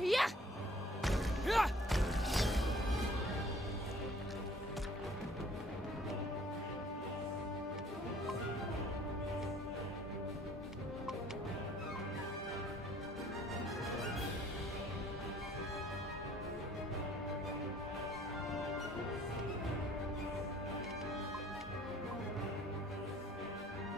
Yeah.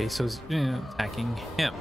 Okay, so he's yeah, attacking him.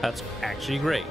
That's actually great.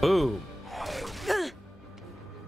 Boom.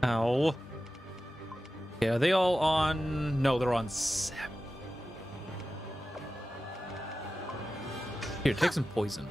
Ow. Yeah, are they all on? No, they're on seven. Here, take some poison.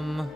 Um.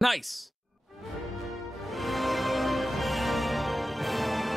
Nice.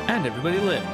And everybody lived.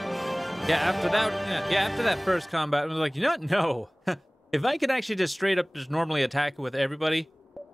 Yeah, after that, yeah, yeah, after that first combat, I was like, you know what? No. if I can actually just straight up just normally attack with everybody,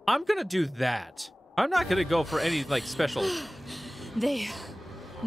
I'm gonna do that. I'm not gonna go for any like special. They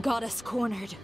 got us cornered.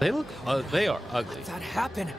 They look, uh, they are ugly. That happened.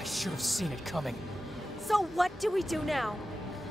I should have seen it coming. So what do we do now?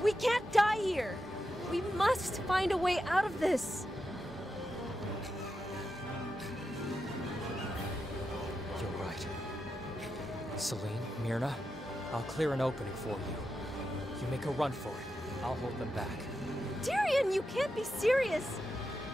We can't die here. We must find a way out of this. You're right. Selene, Myrna, I'll clear an opening for you. You make a run for it. I'll hold them back. Daryon, you can't be serious.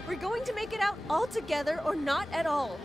We're going to make it out all together or not at all.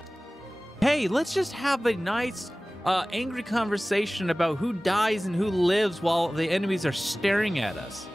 Hey, let's just have a nice, uh, angry conversation about who dies and who lives while the enemies are staring at us.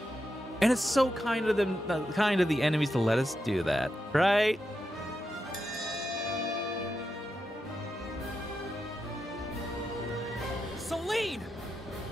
And it's so kind of them, uh, kind of the enemies to let us do that, right? Selene!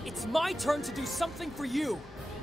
It's my turn to do something for you.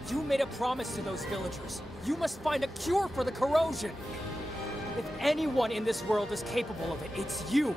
You made a promise to those villagers. You must find a cure for the corrosion. If anyone in this world is capable of it, it's you.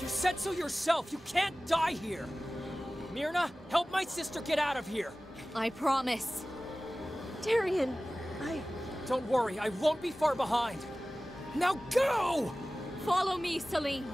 You said so yourself. You can't die here. Myrna, help my sister get out of here. I promise. Daryon, I. Don't worry, I won't be far behind. Now go! Follow me, Selene.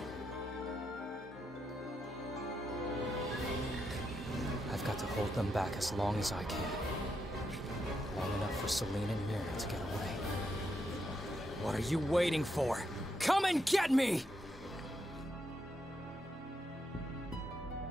I've got to hold them back as long as I can. For Selene and Myrna to get away. What are you waiting for? Come and get me!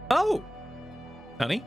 Oh, honey.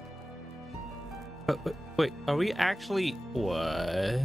But, but wait, are we actually what?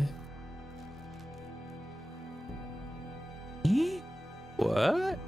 What?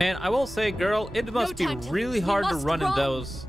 And I will say, girl, it must be time to really hard to must run in those.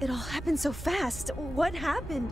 It all happened so fast. What happened?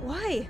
Why?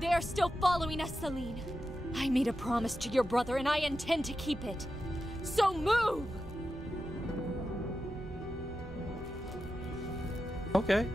They are still following us, Selene. I made a promise to your brother and I intend to keep it. So move! Okay.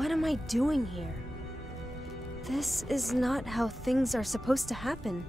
What am I doing here? This is not how things are supposed to happen.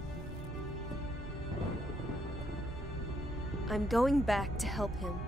I'm going back to help him.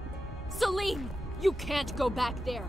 Selene, you can't go back there.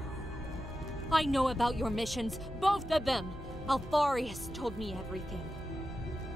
I know about your missions, both of them. Alfarius told me everything.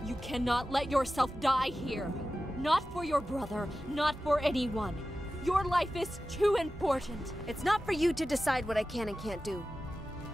You cannot let yourself die here. Not for your brother, not for anyone. Your life is too important. It's not for you to decide what I can and can't do.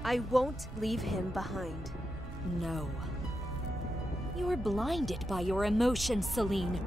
I won't leave him behind. No. You're blinded by your emotions, Selene.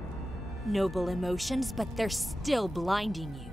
Noble emotions, but they're still blinding you.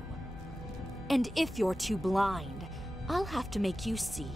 And if you're too blind, I'll have to make you see.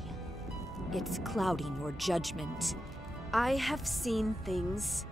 It's clouding your judgment. I have seen things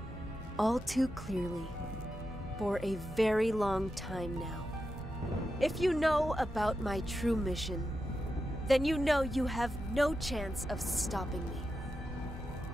all too clearly for a very long time now. If you know about my true mission, then you know you have no chance of stopping me.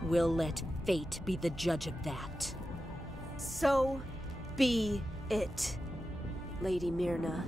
We'll let fate be the judge of that. So be it, Lady Myrna.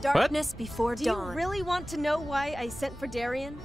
Darkness before Do dawn. you really want to know why I sent for Daryon?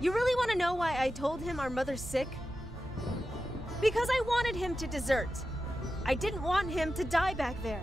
You really want to know why I told him our mother's sick? Because I wanted him to desert. I didn't want him to die back there.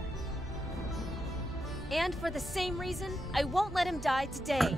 And for the same reason, I won't let him die today.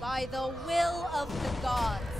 By the will of the gods.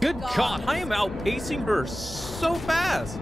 Good. God, I am outpacing her so fast.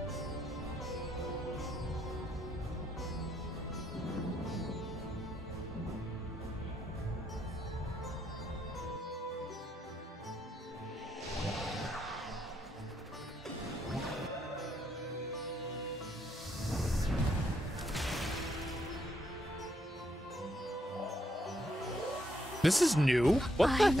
This is new. What the? I'm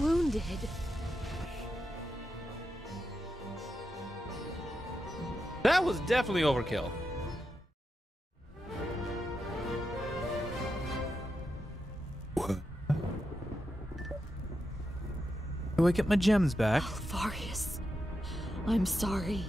wounded. That was definitely overkill. Do I get my gems back? Oh, Alfarius, I'm sorry.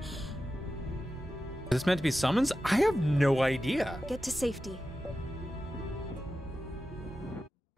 Is this meant to be summons? I have no idea. Get to safety.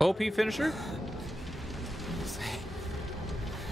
OP finisher?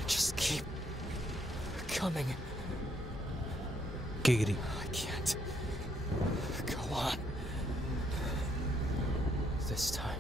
Just keep coming. Giggity. I can't go on. This time,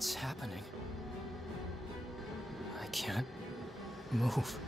What's happening? I can't move.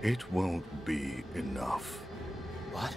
It won't be enough. What?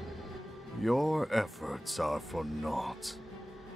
Your efforts are for naught.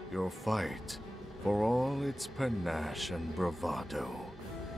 Your fight for all its panache and bravado,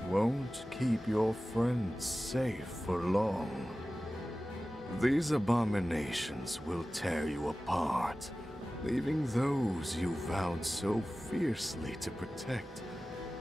won't keep your friends safe for long. These abominations will tear you apart, leaving those you vowed so fiercely to protect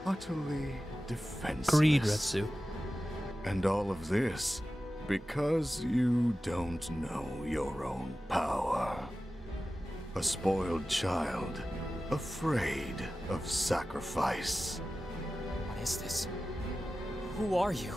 utterly defenseless. Agreed, Retsu. And all of this because you don't know your own power. A spoiled child, afraid of sacrifice. What is this? Who are you?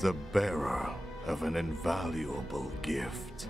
The bearer of an invaluable gift.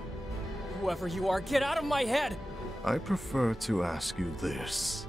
Whoever you are, get out of my head! I prefer to ask you this.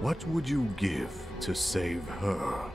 What would you give to save her?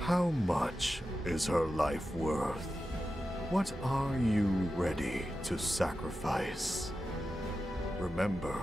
How much is her life worth? What are you ready to sacrifice? Remember,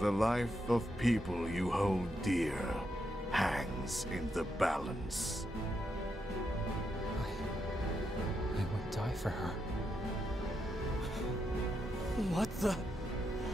the life of people you hold dear hangs in the balance. I I would die for her. What the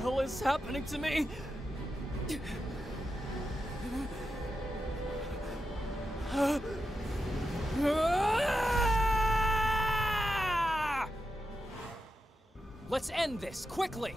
hell is happening to me? Let's end this, quickly!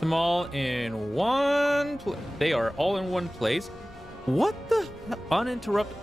Them all in one place. They are all in one place. What the? Uninterrupted.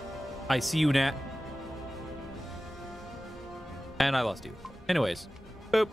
I see you, Nat. And I lost you. Anyways. Boop.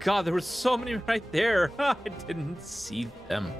God, there were so many right there. I didn't see them.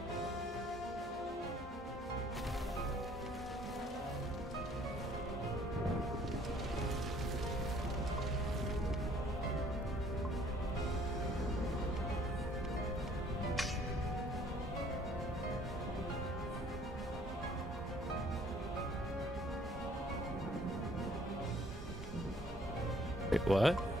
Wait, what?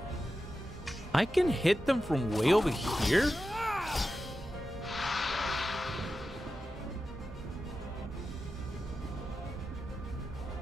I can hit them from way over here?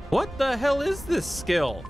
What the hell is this skill?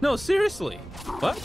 No, seriously. What?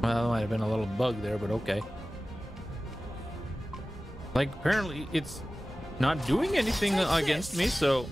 Well, might have been a little bug there, but okay. Like, apparently it's not doing anything against me, so...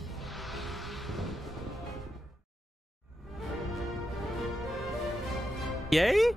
Yay?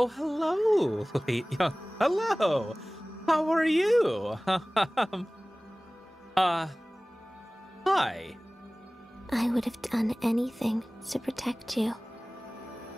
Oh, hello, late young. Hello. How are you? uh, hi. I would have done anything to protect you.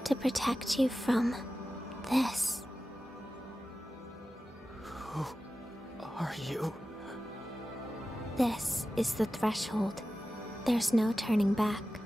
To protect you from this. Who are you? This is the threshold. There's no turning back.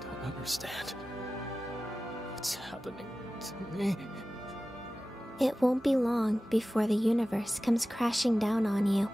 Don't understand. What's happening to me? It won't be long before the universe comes crashing down on you.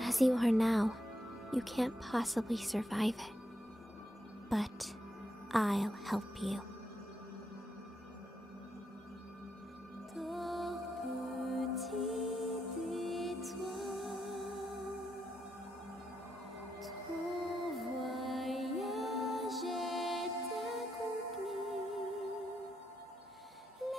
As you are now, you can't possibly survive it. But I'll help you.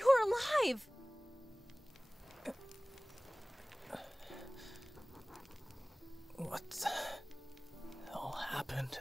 You're alive! What the hell happened?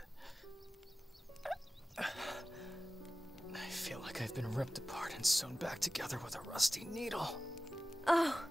I feel like I've been ripped apart and sewn back together with a rusty needle. Oh,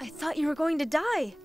I thought you were going to die.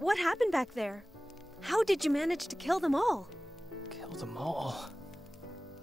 What happened back there? How did you manage to kill them all? Kill them all.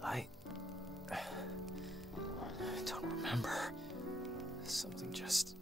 I. Something just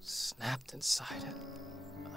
snapped inside it.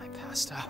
I passed out.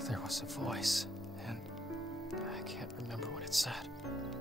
There was a voice, and I can't remember what it said.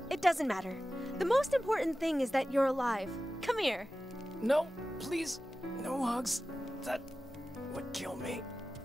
It doesn't matter. The most important thing is that you're alive. Come here. No, please, no hugs. That would kill me.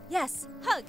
Yes, hug.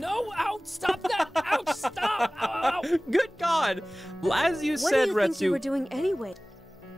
No, ow, stop that! Ouch, stop! Ow, ow, ow. good God! As you What said, do you think you Retsu, were doing anyway?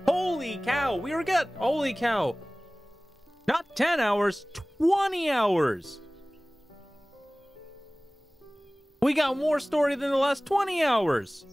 Holy cow, we were good. Holy cow. Not 10 hours, 20 hours. We got more story than the last 20 hours.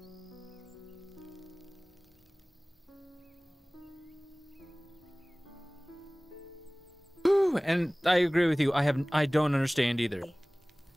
And I agree with you. I have I don't understand either.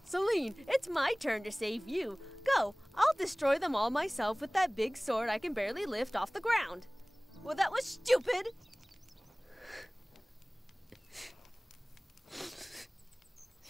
Selene, it's my turn to save you. Go. I'll destroy them all myself with that big sword I can barely lift off the ground. Well, that was stupid.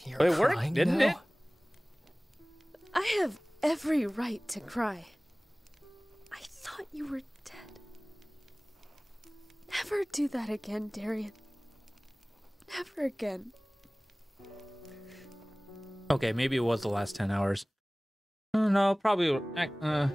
You're It worked, crying didn't now? it? I have every right to cry. I thought you were dead. Never do that again, Daryon. Never again. Okay, maybe it was the last 10 hours. Uh, no, probably. Uh,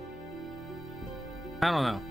I don't know.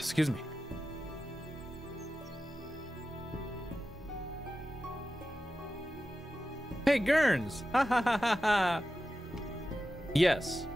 Excuse me. Hey, Gurns! Ha ha ha ha ha! Yes.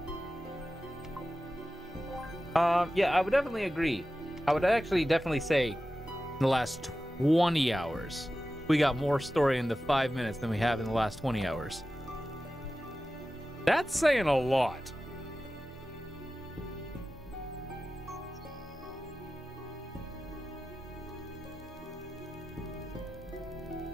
Um, yeah, I would definitely agree. I would actually definitely say in the last 20 hours, we got more story in the five minutes than we have in the last 20 hours. That's saying a lot.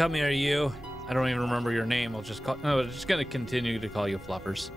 Come here, you. I don't even remember your name. I'll just call. No, I'm just gonna continue to call you Fluffers.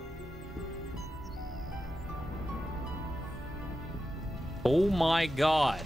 Oh my god.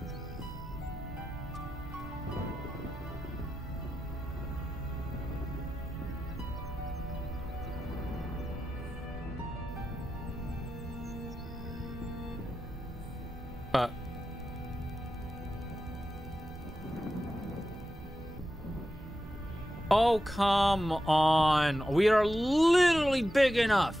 Oh, come on. We are literally big enough.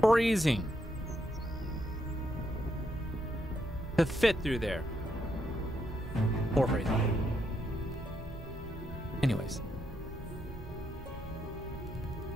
Freezing. To fit through there. Or phrasing. Anyways.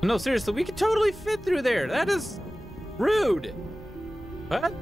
No, seriously, we could totally fit through there. That is rude. What?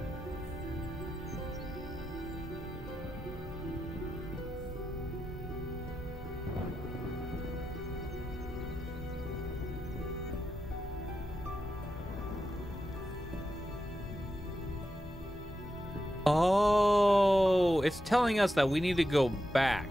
Telling us that we need to go back.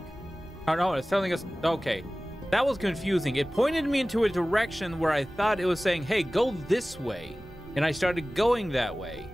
Oh no, it's telling us. Okay, that was confusing. It pointed me into a direction where I thought it was saying, "Hey, go this way," and I started going that way.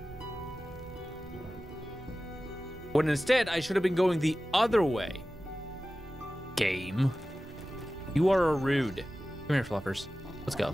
When instead I should have been going the other way. Game, you are a rude. Come here, fluffers. Let's go.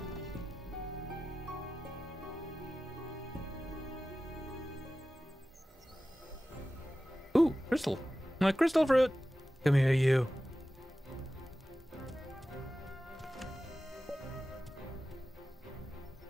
My crystal fruit. Come here, you.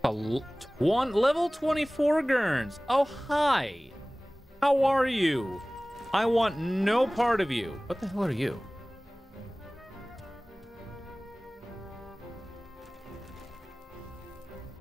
A l- one level 24 Gurns. Oh hi. How are you? I want no part of you. What the hell are you?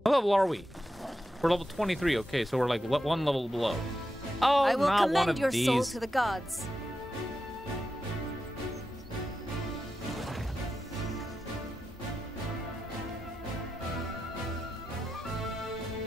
What level are we? We're level 23. Okay, so we're like one level below. Oh, I will not one commend of your these. soul to the gods.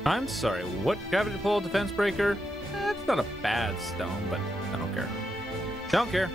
I'm sorry, what gravity pull defense breaker? Eh, That's not a bad stone, but I don't care. Don't care.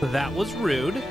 That was rude.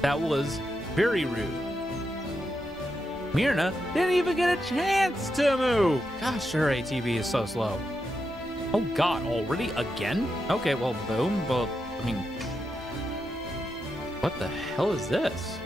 That was very rude. Myrna didn't even get a chance to move. Gosh, her ATB is so slow. Oh god, already again? Okay, well, boom. Well, I mean, what the hell is this?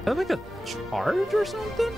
Is that like a charge or something?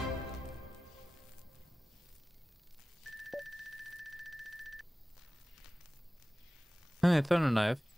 I Hey, a knife.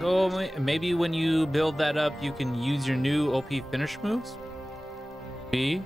Go. Maybe when you build that up, you can use your new OP finish moves. B.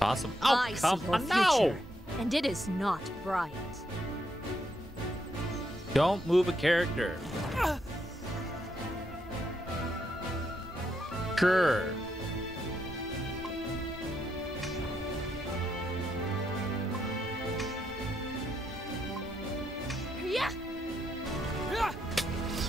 Awesome. Oh, I come on now! and it is not bright. Don't move a character. Sure. Yeah.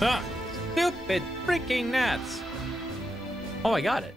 Ah, stupid freaking gnats. Oh, I got it.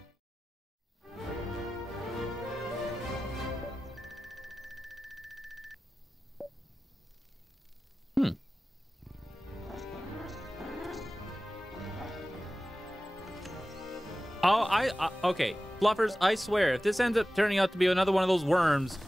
Okay, Fluffers. I swear, if this ends up turning out to be another one of those worms,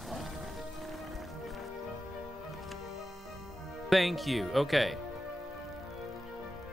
thank you. Okay,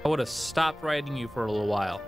I would have stopped riding you for a little while.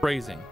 Phrasing.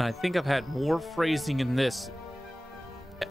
I think I've had more phrasing in this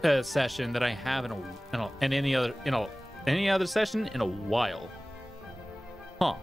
uh, session that I have in a, in, a, in any other in a any other session in a while. Huh.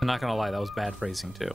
I'm not gonna lie, that was bad phrasing too.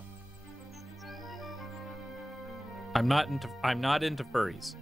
I'm not into I'm not into furries.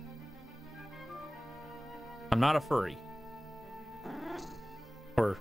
I'm not a furry. Or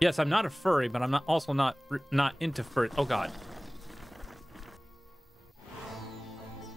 yes, I'm not a furry, but I'm not also not not into furry. Oh god.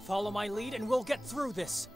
Follow my lead and we'll get through this.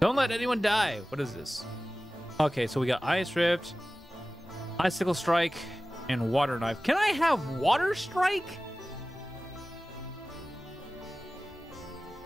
Don't let anyone die. What is this? Okay, so we got Ice Rift, Icicle Strike, and Water Knife. Can I have Water Strike?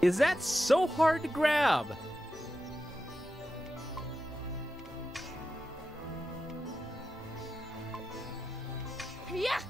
Is that so hard to grab? Yeah.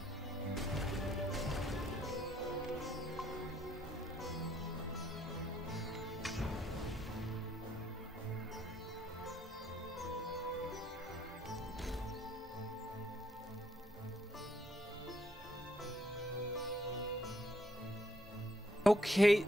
Okay,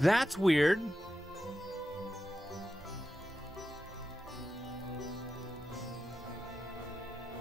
that's weird.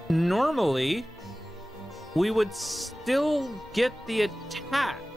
Normally, we would still get the attack.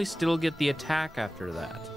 Normally still get the attack after that.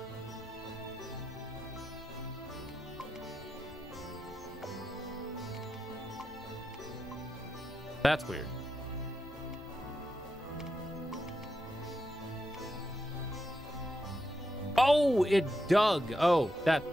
That's weird. Oh, it dug. Oh, that.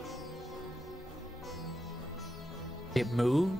It moved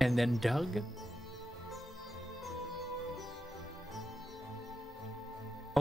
and then dug.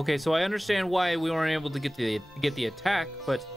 Okay, so I understand why we weren't able to get the get the attack, but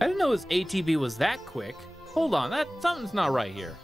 I didn't know his ATB was that quick. Hold on, that something's not right here.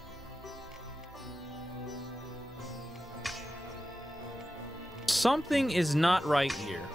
Something is not right here.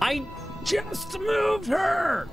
I just moved her!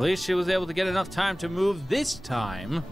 At least she was able to get enough time to move this time.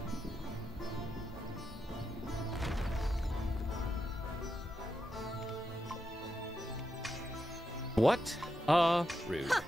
What a rude. Oh,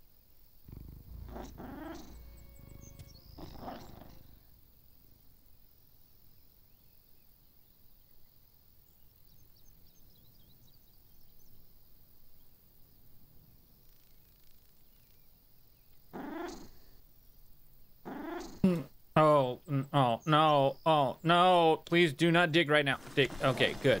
do not dig right now. Dig. Okay, good.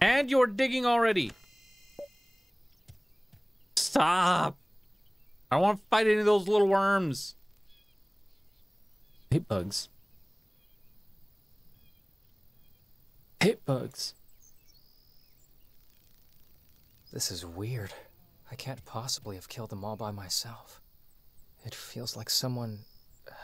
And you're digging already. Stop. I don't want to fight any of those little worms. Hate bugs. Hate bugs. This is weird. I can't possibly have killed them all by myself. It feels like someone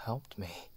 helped me.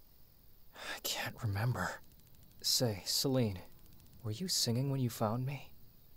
I can't remember. Say, Selene, were you singing when you found me?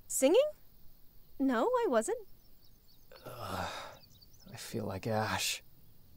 Singing? No, I wasn't. I feel like ash.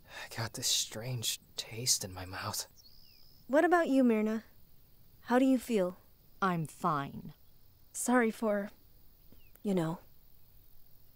I got this strange taste in my mouth. What about you, Myrna? How do you feel? I'm fine. Sorry for, you know.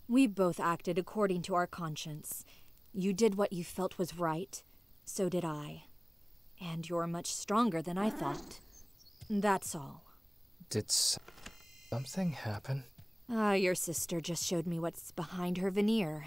We both acted according to our conscience. You did what you felt was right. So did I. And you're much stronger than I thought. That's all. Did s- something happen? Ah, your sister just showed me what's behind her veneer.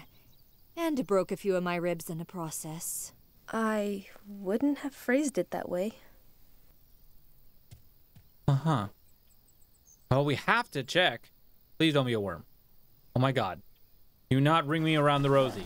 And broke a few of my ribs in the process. I wouldn't have phrased it that way. Uh huh. Well, we have to check. Please don't be a worm. Oh my god. Do not ring me around the rosy.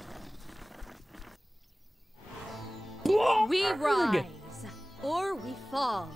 We rise, or we fall.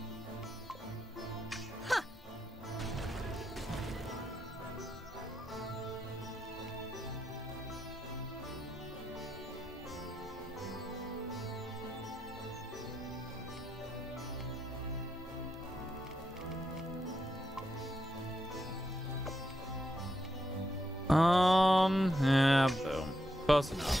Close enough.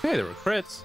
Hey, there were crits.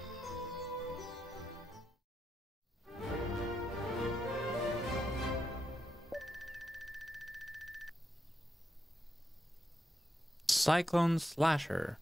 Cyclone Slasher.